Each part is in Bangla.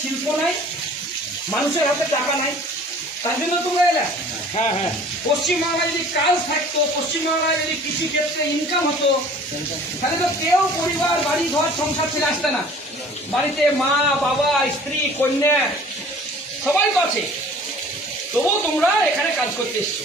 শিল্প নাই মানুষের হাতে টাকা নাই তার জন্য তোমরা এলে হ্যাঁ হ্যাঁ। পশ্চিমবাংলায় যদি কাজ থাকতো পশ্চিমবাংলায় যদি কৃষি ক্ষেত্রে ইনকাম হতো তাহলে তো কেউ পরিবার বাড়ি ঘর সংসার ছেড়ে আসতে না। বাড়িতে মা বাবা স্ত্রী কন্যা সবাই তো আছে। তবুও তোমরা এখানে কাজ করতে এসছো।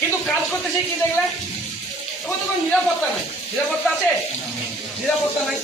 কিন্তু কাজ করতে সেই কি দেখলে? তবু তোমার নিরাপত্তা নাই। নিরাপত্তা আছে? নিরাপত্তা নাই।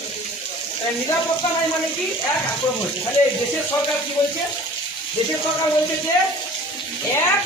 নিরাপত্তা নাই মানে কি? এক আক্রমণ হচ্ছে তাহলে দেশের সরকার কি বলছে? দেশের সরকার বলছে যে এক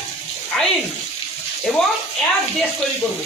আইন এবং এক দেশ তৈরি করবে।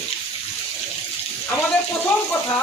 আমাদের প্রথম কথা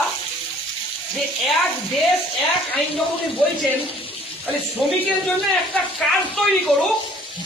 যে এক দেশ, এক আইন যখন বলছেন, তাহলে শ্রমিকের জন্য একটা কাজ তৈরি করুক,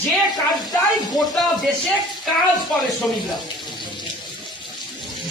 যে কাজটাই গোটা দেশে কাজ পাবে শ্রমিকরা।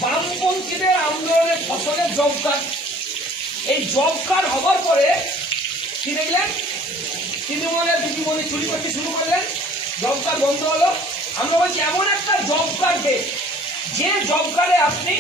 বামপন্থীদের আন্দোলনের ফসলের জব এই জব কার্ড হবার পরে কি দেখলেন? দিদিমণি চুরি করতে শুরু করলেন। জব কার্ড বন্ধ হলো। আমরা বলছি, এমন একটা জব কার্ড দে। যে জব কার্ডে আপনি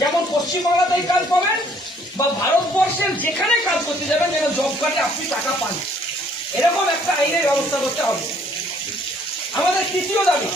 যেমন পশ্চিমবাংলাতেই কাজ পাবেন বা ভারতবর্ষের যেখানে কাজ করতে যাবেন, যেন জব কার্ডে আপনি টাকা পান। এরকম একটা আইনের ব্যবস্থা করতে হবে। আমাদের তৃতীয় দাবি,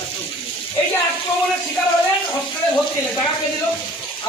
এই যে আক্রমণের শিকার হলেন, হসপিটালে ভর্তি হলেন, টাকা কে দিল?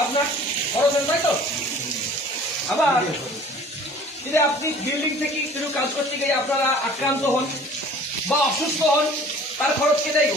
আপনার খরচ তাই তো? আবার, যদি আপনি বিল্ডিং থেকে কিছু কাজ করতে গিয়ে আপনারা আক্রান্ত হন বা অসুস্থ হন, তার খরচ কে দেয়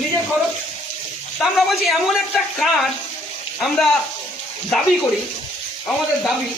নিজের খরচ। তা আমরা বলছি, এমন একটা কাজ আমরা দাবি করি, আমাদের দাবি,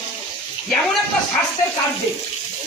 এমন একটা স্বাস্থ্যের কার্ড দিই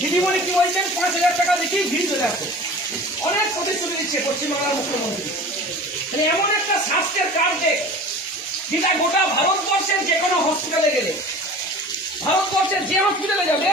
দিদিমণি কি বলছেন, পাঁচ হাজার টাকা দেখি ভিড় চলে আসে অনেক প্রতিশ্রুতি দিচ্ছে পশ্চিমবাংলার মুখ্যমন্ত্রী। মানে এমন একটা স্বাস্থ্যের কার্ড দে যেটা গোটা ভারতবর্ষের যে কোনো হসপিটালে গেলে। ভারতবর্ষের যে হসপিটালে যাবে,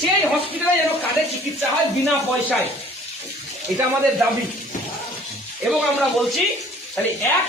সেই হসপিটালে যেন কার্ডে চিকিৎসা হয় বিনা পয়সায়। এটা আমাদের দাবি। এবং আমরা বলছি, তাহলে এক,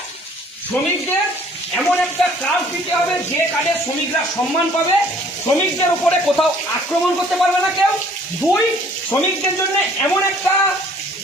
শ্রমিকদের এমন একটা কার্ড দিতে হবে যে কার্ডে শ্রমিকরা সম্মান পাবে। শ্রমিকদের উপরে কোথাও আক্রমণ করতে পারবে না কেউ। দুই, শ্রমিকদের জন্য এমন একটা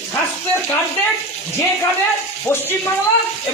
স্বাস্থ্যের কার্ড দেখ যে কার্ডে পশ্চিমবাংলা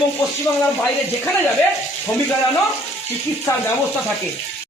এবং পশ্চিমবাংলার বাইরে যেখানে যাবে শ্রমিকেরানো চিকিৎসার ব্যবস্থা থাকে।